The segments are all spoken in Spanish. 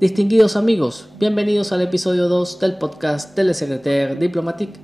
Distinguidos amigos, bienvenidos al episodio 2 del podcast Telesecretaire Diplomatique.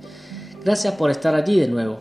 Gracias por estar allí de nuevo.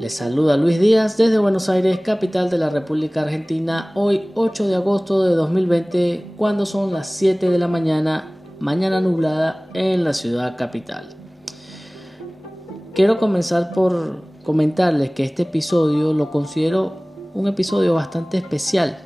Les saluda Luis Díaz desde Buenos Aires, capital de la República Argentina, hoy 8 de agosto de 2020, cuando son las 7 de la mañana, mañana nublada en la ciudad capital. Quiero comenzar por comentarles que este episodio lo considero un episodio bastante especial,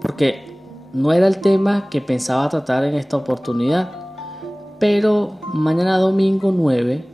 porque no era el tema que pensaba tratar en esta oportunidad, pero mañana domingo 9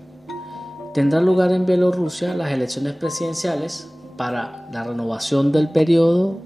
tendrá lugar en Bielorrusia las elecciones presidenciales para la renovación del periodo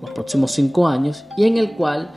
los próximos cinco años y en el cual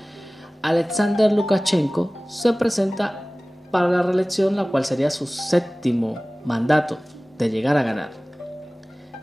Alexander Lukashenko se presenta para la reelección, la cual sería su séptimo mandato de llegar a ganar.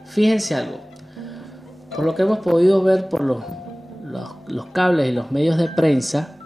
Fíjense algo, por lo que hemos podido ver por los, los, cables y los medios de prensa,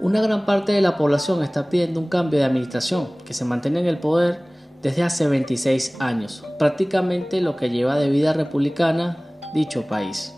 una gran parte de la población está pidiendo un cambio de administración que se mantenga en el poder desde hace 26 años, prácticamente lo que lleva de vida republicana dicho país.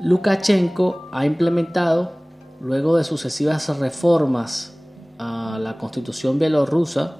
Lukashenko ha implementado, luego de sucesivas reformas a la constitución bielorrusa,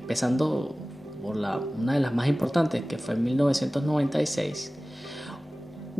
empezando por una de las más importantes, que fue en 1996,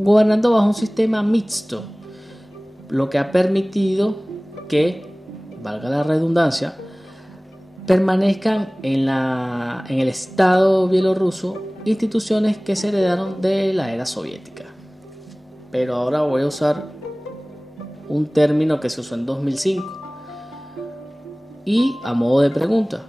gobernando bajo un sistema mixto, lo que ha permitido que, valga la redundancia, permanezcan en, la, en el Estado bielorruso instituciones que se heredaron de la era soviética. Pero ahora voy a usar un término que se usó en 2005. Y a modo de pregunta,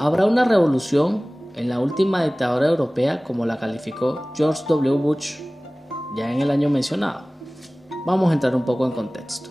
¿habrá una revolución en la última dictadura europea como la calificó George W. Bush ya en el año mencionado? Vamos a entrar un poco en contexto.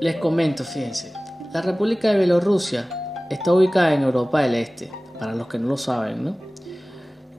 Les comento, fíjense, la República de Bielorrusia está ubicada en Europa del Este, para los que no lo saben, ¿no?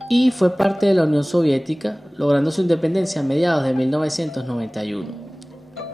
Y fue parte de la Unión Soviética, logrando su independencia a mediados de 1991.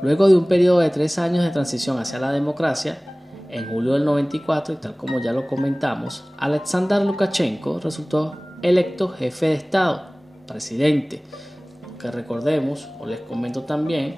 Luego de un periodo de tres años de transición hacia la democracia, en julio del 94, y tal como ya lo comentamos, Alexander Lukashenko resultó electo jefe de Estado, presidente. Que recordemos, o les comento también,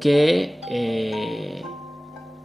que eh,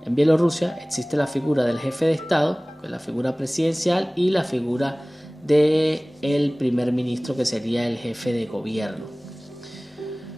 en Bielorrusia existe la figura del jefe de Estado, que es la figura presidencial, y la figura del el primer ministro, que sería el jefe de gobierno.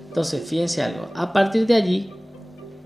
Entonces, fíjense algo, a partir de allí,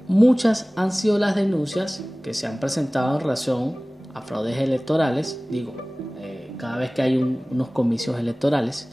muchas han sido las denuncias que se han presentado en relación a fraudes electorales, digo, eh, cada vez que hay unos comicios electorales,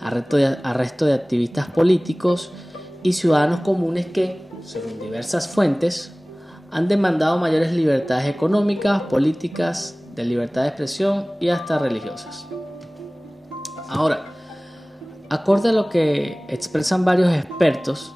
arresto de, arresto de activistas políticos y ciudadanos comunes que, según diversas fuentes, han demandado mayores libertades económicas, políticas, de libertad de expresión y hasta religiosas. Ahora, acorde a lo que expresan varios expertos,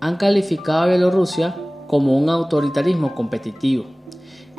han calificado a Bielorrusia como un autoritarismo competitivo.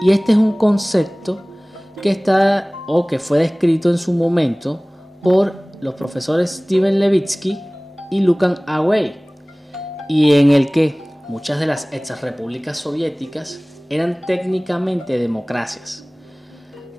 Y este es un concepto que está o que fue descrito en su momento por los profesores Steven Levitsky y Lukan Awey, y en el que muchas de las ex repúblicas soviéticas eran técnicamente democracias,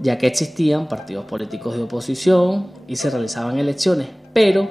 ya que existían partidos políticos de oposición y se realizaban elecciones, pero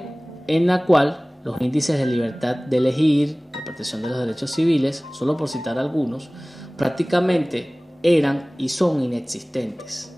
en la cual los índices de libertad de elegir, de protección de los derechos civiles, solo por citar algunos, prácticamente eran y son inexistentes.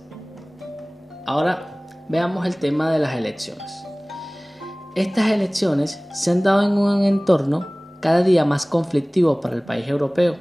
Ahora veamos el tema de las elecciones. Estas elecciones se han dado en un entorno cada día más conflictivo para el país europeo,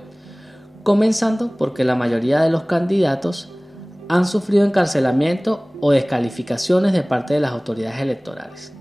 comenzando porque la mayoría de los candidatos han sufrido encarcelamiento o descalificaciones de parte de las autoridades electorales.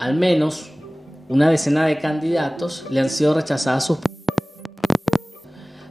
Al menos una decena de candidatos le han sido rechazadas sus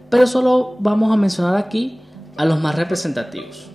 pero solo vamos a mencionar aquí a los más representativos.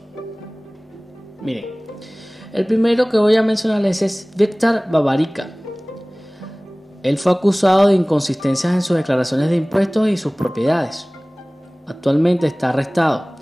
Miren, el primero que voy a mencionarles es Víctor Babarika, él fue acusado de inconsistencias en sus declaraciones de impuestos y sus propiedades. Actualmente está arrestado.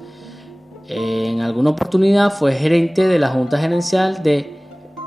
En alguna oportunidad fue gerente de la Junta Gerencial de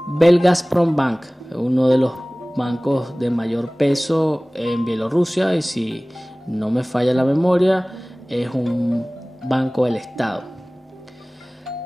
Belgazprom Bank, uno de los bancos de mayor peso en Bielorrusia y si no me falla la memoria, es un banco del Estado.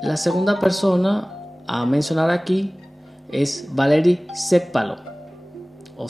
La segunda persona a mencionar aquí es Valery Sekpalo o.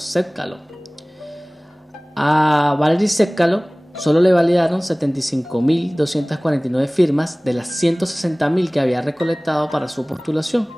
A Valery Sekalo solo le validaron 75.249 firmas de las 160.000 que había recolectado para su postulación,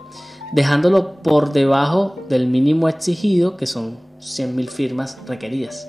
dejándolo por debajo del mínimo exigido, que son 100.000 firmas requeridas.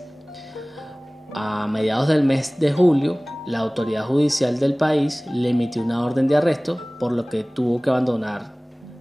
A mediados del mes de julio, la autoridad judicial del país le emitió una orden de arresto, por lo que tuvo que abandonar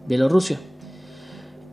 Bielorrusia.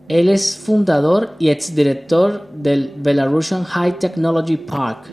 Él es fundador y exdirector del Belarusian High Technology Park.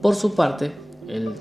Por su parte, el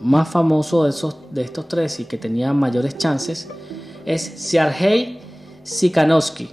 más famoso de, esos, de estos tres y que tenía mayores chances es Sergei Sikhanowski.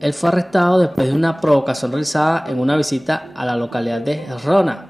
Él fue arrestado después de una provocación realizada en una visita a la localidad de Rona.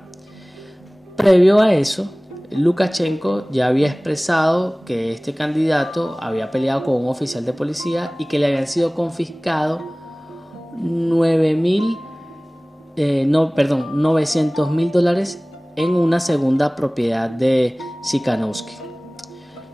Previo a eso, Lukashenko ya había expresado que este candidato había peleado con un oficial de policía y que le habían sido confiscados 9 mil, eh, no, perdón, 900 mil dólares en una segunda propiedad de Sikhanowski.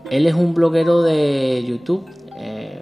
Él es un bloguero de YouTube eh,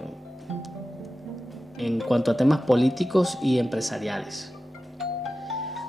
en cuanto a temas políticos y empresariales.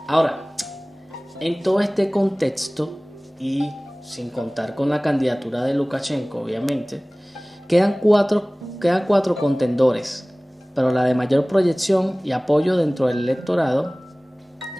Ahora, en todo este contexto y sin contar con la candidatura de Lukashenko, obviamente, quedan cuatro, quedan cuatro contendores, pero la de mayor proyección y apoyo dentro del electorado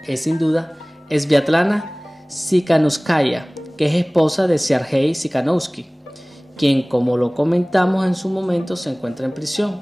es sin duda Sviatlana Sikhanouskaya, que es esposa de Sergei Sikhanouski, quien, como lo comentamos en su momento, se encuentra en prisión,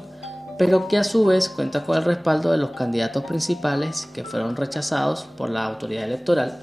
pero que a su vez cuenta con el respaldo de los candidatos principales que fueron rechazados por la autoridad electoral,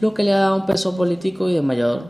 lo que le ha dado un peso político y de mayor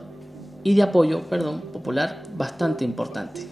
y de apoyo, perdón, popular bastante importante.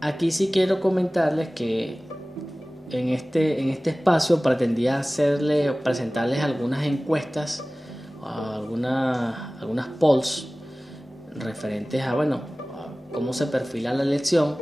Aquí sí quiero comentarles que en este, en este espacio pretendía hacerle, presentarles algunas encuestas, algunas, algunas polls referentes a, bueno, cómo se perfila la elección,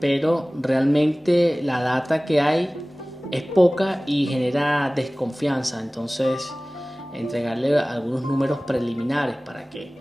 pero realmente la data que hay es poca y genera desconfianza, entonces entregarle algunos números preliminares para que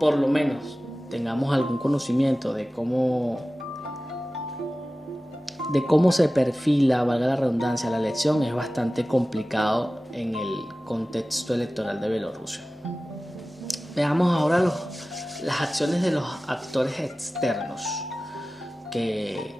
por lo menos tengamos algún conocimiento de cómo de cómo se perfila, valga la redundancia, la elección es bastante complicado en el contexto electoral de Bielorrusia. Veamos ahora las acciones de los actores externos que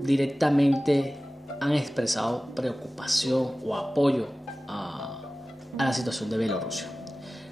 directamente han expresado preocupación o apoyo a, la situación de Bielorrusia.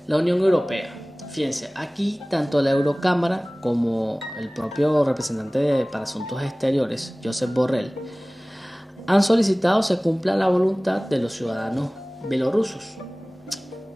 La Unión Europea. Fíjense, aquí tanto la Eurocámara como el propio representante para asuntos exteriores, Josep Borrell, han solicitado se cumpla la voluntad de los ciudadanos bielorrusos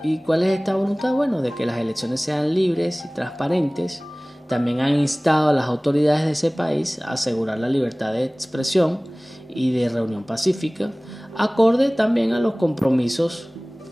¿Y cuál es esta voluntad? Bueno, de que las elecciones sean libres y transparentes. También han instado a las autoridades de ese país a asegurar la libertad de expresión y de reunión pacífica, acorde también a los compromisos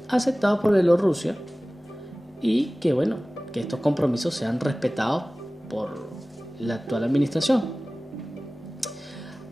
aceptados por Bielorrusia y que bueno, que estos compromisos sean respetados por la actual administración.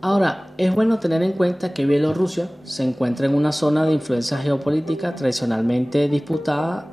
Ahora, es bueno tener en cuenta que Bielorrusia se encuentra en una zona de influencia geopolítica tradicionalmente disputada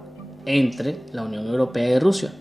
entre la Unión Europea y Rusia.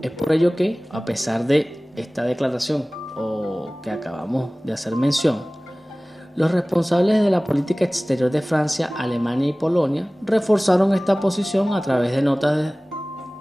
Es por ello que, a pesar de esta declaración o que acabamos de hacer mención, los responsables de la política exterior de Francia, Alemania y Polonia reforzaron esta posición a través de notas de,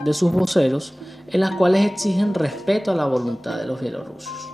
de sus voceros en las cuales exigen respeto a la voluntad de los bielorrusos.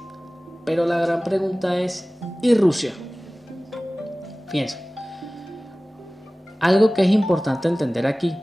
Pero la gran pregunta es, ¿y Rusia? Fíjense, algo que es importante entender aquí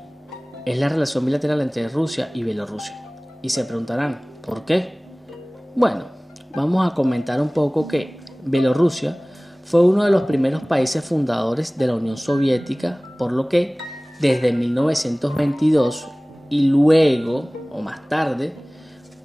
es la relación bilateral entre Rusia y Bielorrusia. Y se preguntarán, ¿por qué? Bueno, vamos a comentar un poco que Bielorrusia fue uno de los primeros países fundadores de la Unión Soviética, por lo que desde 1922 y luego, o más tarde,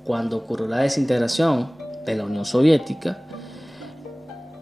cuando ocurrió la desintegración de la Unión Soviética,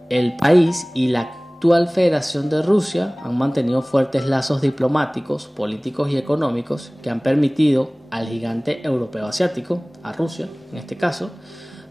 el país y la actual Federación de Rusia han mantenido fuertes lazos diplomáticos, políticos y económicos que han permitido al gigante europeo asiático, a Rusia en este caso,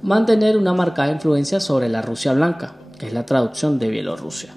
mantener una marcada influencia sobre la Rusia blanca, que es la traducción de Bielorrusia,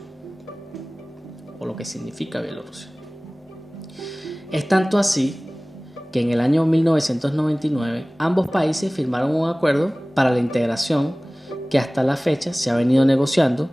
o lo que significa Bielorrusia. Es tanto así que en el año 1999 ambos países firmaron un acuerdo para la integración que hasta la fecha se ha venido negociando,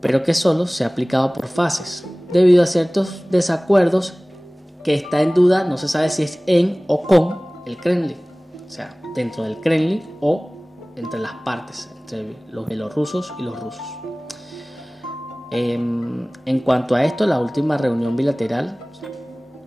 pero que solo se ha aplicado por fases, debido a ciertos desacuerdos que está en duda, no se sabe si es en o con el Kremlin, o sea, dentro del Kremlin o entre las partes, entre los bielorrusos y los rusos. Em, en cuanto a esto, la última reunión bilateral,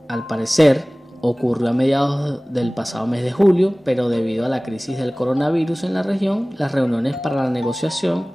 al parecer, ocurrió a mediados del pasado mes de julio, pero debido a la crisis del coronavirus en la región, las reuniones para la negociación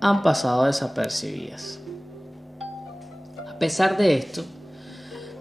han pasado desapercibidas. A pesar de esto,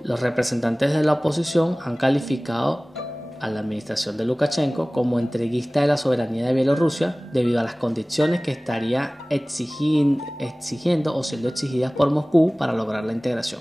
los representantes de la oposición han calificado a la administración de Lukashenko como entreguista de la soberanía de Bielorrusia debido a las condiciones que estaría exigiendo o siendo exigidas por Moscú para lograr la integración.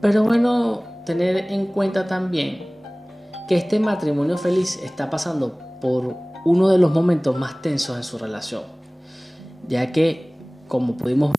Pero bueno, tener en cuenta también que este matrimonio feliz está pasando por uno de los momentos más tensos en su relación, ya que, como pudimos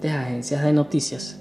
ver en agencias de noticias,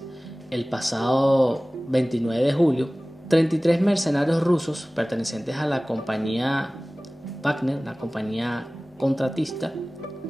el pasado 29 de julio, 33 mercenarios rusos pertenecientes a la compañía Wagner, la compañía contratista,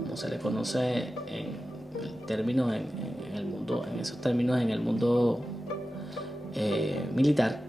como se le conoce en el término en, el mundo, en esos términos en el mundo eh, militar,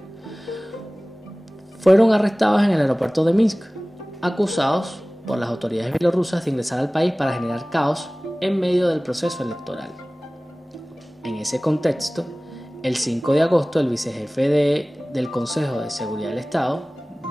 fueron arrestados en el aeropuerto de Minsk, acusados por las autoridades bielorrusas de ingresar al país para generar caos en medio del proceso electoral. En ese contexto, el 5 de agosto, el vicejefe del Consejo de Seguridad del Estado,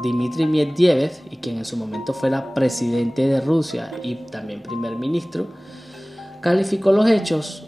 Dmitry Medvedev, y quien en su momento fuera presidente de Rusia y también primer ministro, calificó los hechos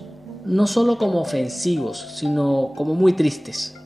no solo como ofensivos, sino como muy tristes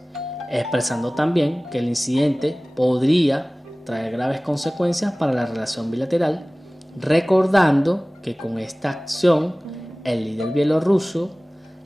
expresando también que el incidente podría traer graves consecuencias para la relación bilateral, recordando que con esta acción el líder bielorruso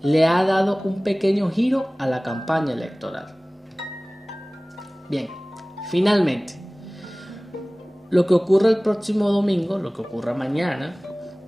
le ha dado un pequeño giro a la campaña electoral. Bien, finalmente, lo que ocurre el próximo domingo, lo que ocurra mañana,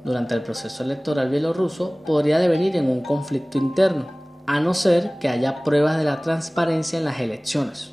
durante el proceso electoral bielorruso, podría devenir en un conflicto interno a no ser que haya pruebas de la transparencia en las elecciones.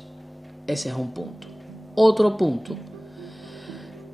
Ese es un punto. Otro punto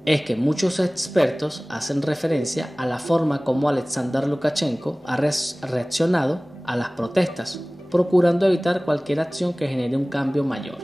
es que muchos expertos hacen referencia a la forma como Alexander Lukashenko ha reaccionado a las protestas, procurando evitar cualquier acción que genere un cambio mayor.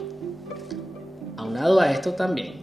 Aunado a esto también,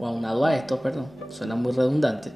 o aunado a esto, perdón, suena muy redundante,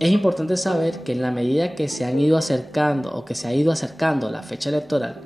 es importante saber que en la medida que se han ido acercando o que se ha ido acercando la fecha electoral,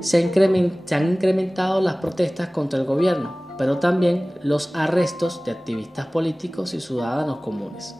se, han incrementado las protestas contra el gobierno, pero también los arrestos de activistas políticos y ciudadanos comunes.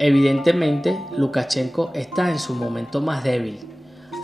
Evidentemente, Lukashenko está en su momento más débil,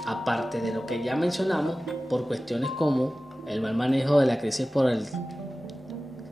aparte de lo que ya mencionamos por cuestiones como el mal manejo de la crisis por el,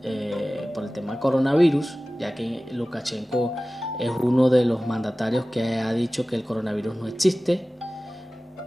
eh, por el tema coronavirus, ya que Lukashenko es uno de los mandatarios que ha dicho que el coronavirus no existe,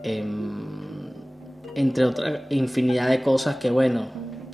em, entre otras infinidad de cosas que bueno,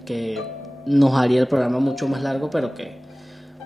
que nos haría el programa mucho más largo, pero que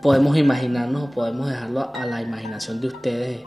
podemos imaginarnos o podemos dejarlo a la imaginación de ustedes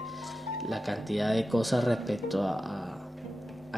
la cantidad de cosas respecto a,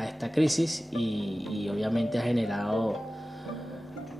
esta crisis y obviamente ha generado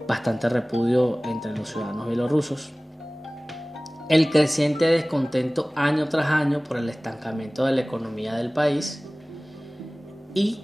bastante repudio entre los ciudadanos bielorrusos el creciente descontento año tras año por el estancamiento de la economía del país y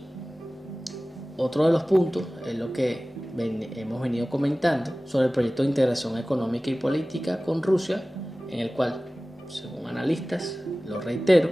otro de los puntos es lo que hemos venido comentando sobre el proyecto de integración económica y política con Rusia, en el cual, según analistas, lo reitero,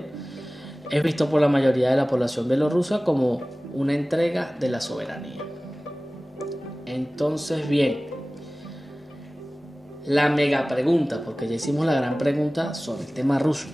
es visto por la mayoría de la población bielorrusa como una entrega de la soberanía. Entonces, bien, la mega pregunta, porque ya hicimos la gran pregunta sobre el tema ruso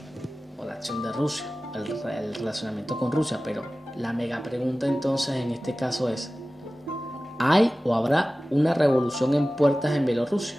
o la acción de Rusia, el, relacionamiento con Rusia, pero la mega pregunta entonces en este caso es, ¿hay o habrá una revolución en puertas en Bielorrusia?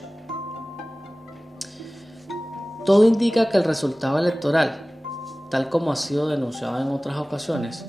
Todo indica que el resultado electoral, tal como ha sido denunciado en otras ocasiones,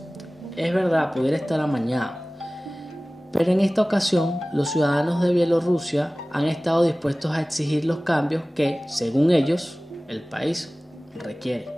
es verdad, pudiera estar amañado, pero en esta ocasión, los ciudadanos de Bielorrusia han estado dispuestos a exigir los cambios que, según ellos, el país requiere.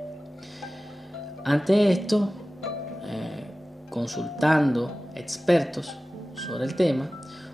Ante esto, eh, consultando expertos sobre el tema,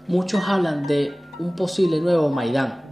muchos hablan de un posible nuevo Maidán.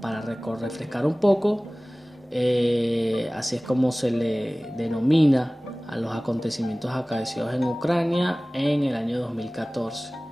Para refrescar un poco, eh, así es como se le denomina a los acontecimientos acaecidos en Ucrania en el año 2014.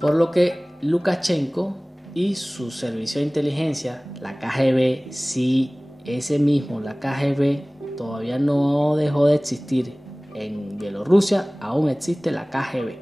Por lo que Lukashenko y su servicio de inteligencia, la KGB, sí, ese mismo, la KGB, todavía no dejó de existir en Bielorrusia, aún existe la KGB.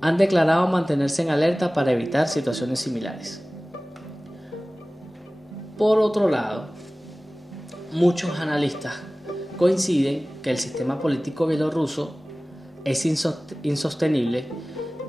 Han declarado mantenerse en alerta para evitar situaciones similares. Por otro lado, muchos analistas coinciden que el sistema político bielorruso es insostenible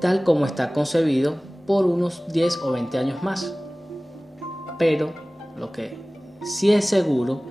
tal como está concebido por unos 10 o 20 años más. Pero lo que sí es seguro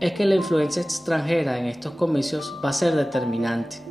es que la influencia extranjera en estos comicios va a ser determinante,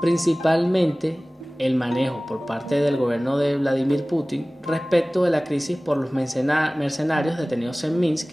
principalmente el manejo por parte del gobierno de Vladimir Putin respecto de la crisis por los mercenarios detenidos en Minsk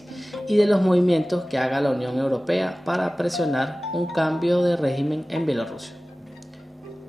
y de los movimientos que haga la Unión Europea para presionar un cambio de régimen en Bielorrusia.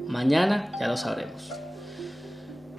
Mañana ya lo sabremos.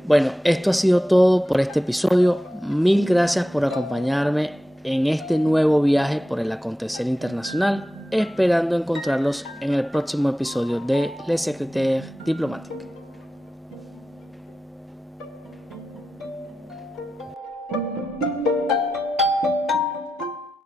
Bueno, esto ha sido todo por este episodio. Mil gracias por acompañarme en este nuevo viaje por el acontecer internacional, esperando encontrarlos en el próximo episodio de Le Secretaire Diplomatique.